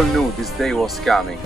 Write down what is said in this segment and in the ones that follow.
all knew this day was coming.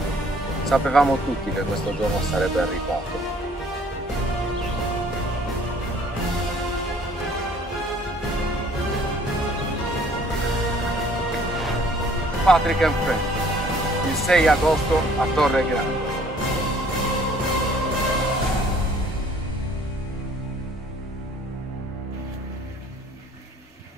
Sapevamo tutti che questo giorno sarebbe arrivato. Patrick and Friends, il 6 agosto a Torre Grande.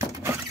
Eh,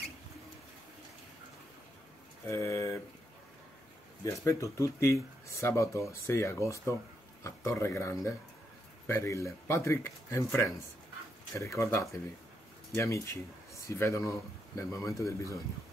vi aspetto tutti sabato 6 agosto a Torre Grande per il Patrick and Friends e ricordatevi, gli amici si vedono nel momento del bisogno.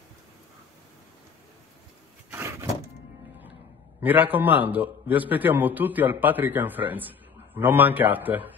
Mi raccomando, vi aspettiamo tutti al Patrick and Friends. Non mancate.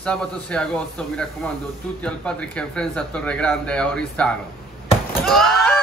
Sabato 6 agosto, mi raccomando, tutti al Patrick and Friends a Torre Grande a Oristano.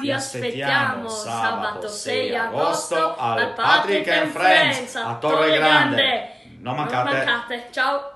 Vi aspettiamo sabato 6 agosto al Patrick and Friends a Torre Grande. Non Non mancate. mancate. Ciao.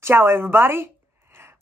Ciao, everybody.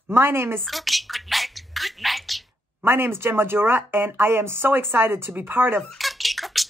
My name is Okay, good night. Good night. my name is Jen Majura, and I am so excited to be part of Cookie, cookie,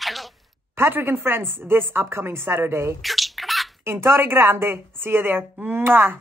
Hello. Patrick and Friends this upcoming Saturday Cookie, come on. in Torre Grande. See you there. Mwah.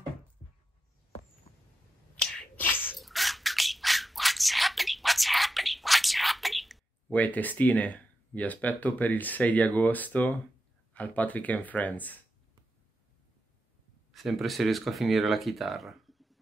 Uè testine, vi aspetto per il 6 di agosto al Patrick and Friends. Sempre se riesco a finire la chitarra.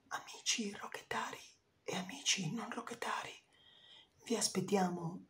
Amici rocchettari e amici non rocchettari, vi aspettiamo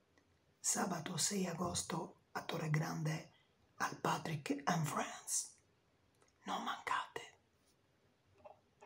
sabato 6 agosto a Torre Grande al Patrick and Friends. Non mancate.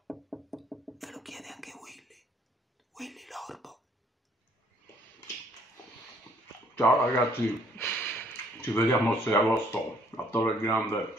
Ve lo chiede anche Willy, Willy Ciao ragazzi, ci vediamo il 6 agosto a Torre Grande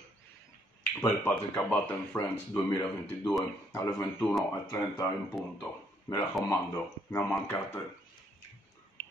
per il Patrick Abbat and Friends 2022 alle 21.30 in punto. Mi raccomando, non mancate.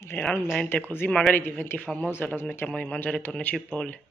Veramente, così magari diventi famoso e la smettiamo di mangiare tonno e cipolle.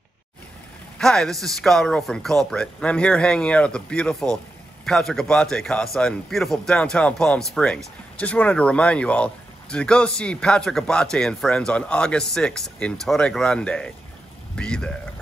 Hi, this is Scott Earl from Culprit, and I'm here hanging out at the beautiful Patrick Abate Casa in beautiful downtown Palm Springs. Just wanted to remind you all to go see Patrick Abate and friends on August 6th in Torre Grande. Be there.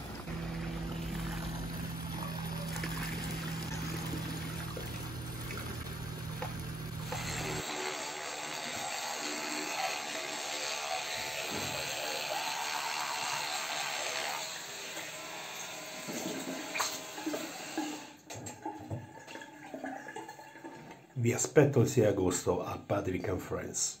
Vi aspetto il 6 agosto a Patrick and Friends.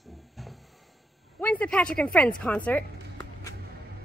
When's the Patrick and Friends concert?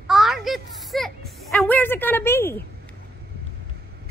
August 6th And where's it gonna be?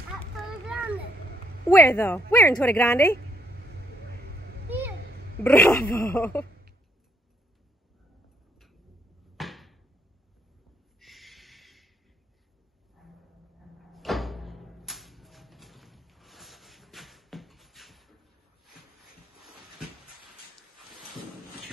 at Torre Grande. Where though? Where in Torre Grande? Here. Bravo!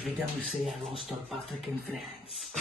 vediamo il 6 agosto al Patrick and Friends.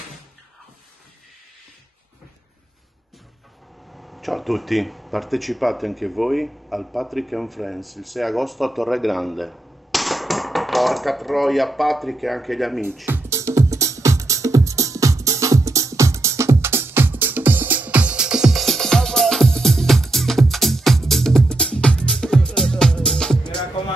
Ciao a tutti, partecipate anche voi al Patrick and Friends il 6 agosto a Torre Grande. Porca troia, Patrick e anche gli amici.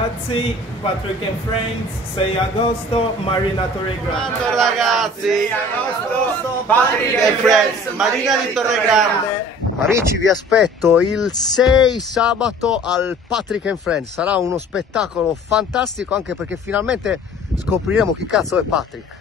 Ragazzi, Patrick and Friends, 6 agosto, Marina Torre Grande. Tanto, ragazzi. 6 agosto, Patrick and Friends, Marina di Torre Grande. Amici vi aspetto il 6 sabato al Patrick and Friends, sarà uno spettacolo fantastico anche perché finalmente scopriremo chi cazzo è Patrick.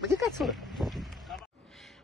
Ma chi cazzo è?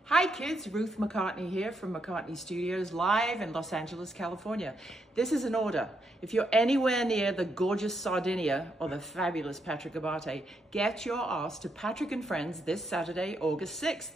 Hi kids, Ruth McCartney here from McCartney Studios live in Los Angeles, California. This is an order. If you're anywhere near the gorgeous Sardinia or the fabulous Patrick Abate, get your ass to Patrick and Friends this Saturday, August 6th.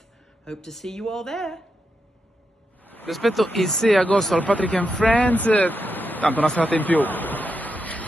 Hope to see you all there. Vi aspetto il 6 agosto al Patrick and Friends, eh, tanto una serata in più.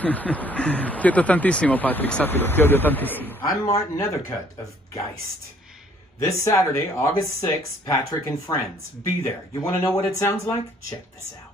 ti odio tantissimo Patrick, sappilo, ti odio tantissimo. I'm Martin Nethercutt of Geist. This Saturday, August 6th, Patrick and Friends. Be there. You want to know what it sounds like? Check this out.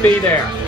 Be there.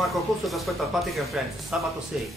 Marco Corso e vi aspetto al Patrick and Friends, sabato 6.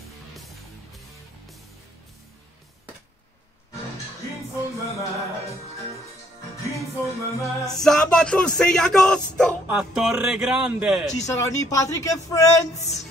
Sabato 6 agosto a Torre Grande ci saranno i Patrick and Friends.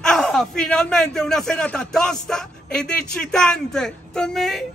Ah, finalmente una serata tosta ed eccitante per me.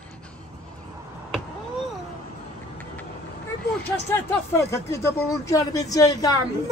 Poi c'è stata fetta che devo lanciare mezzo ai gambe.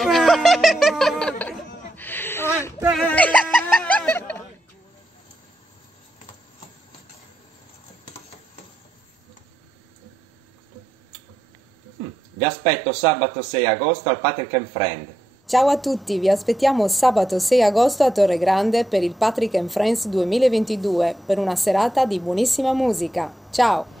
Vi aspetto sabato 6 agosto al Patrick and Friend. Ciao a tutti, vi aspettiamo sabato 6 agosto a Torre Grande per il Patrick and Friends 2022 per una serata di buonissima musica. Ciao!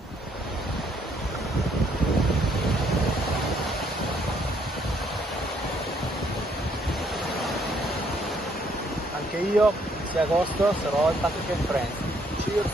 Anche io, il 6 agosto, sarò al Patrick and Friends. Cheers!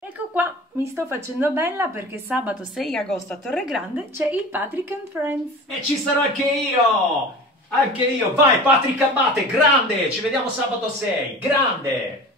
Ecco qua, mi sto facendo bella perché sabato 6 agosto a Torre Grande c'è il Patrick and Friends. E ci sarò anche io! Anche io! Vai, Patrick Abate, grande! Ci vediamo sabato 6, grande!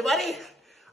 Everybody.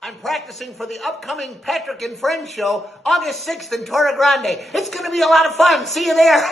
I'm practicing for the upcoming Patrick and Friends show, August 6th in Torre Grande. It's going to be a lot of fun. See you there.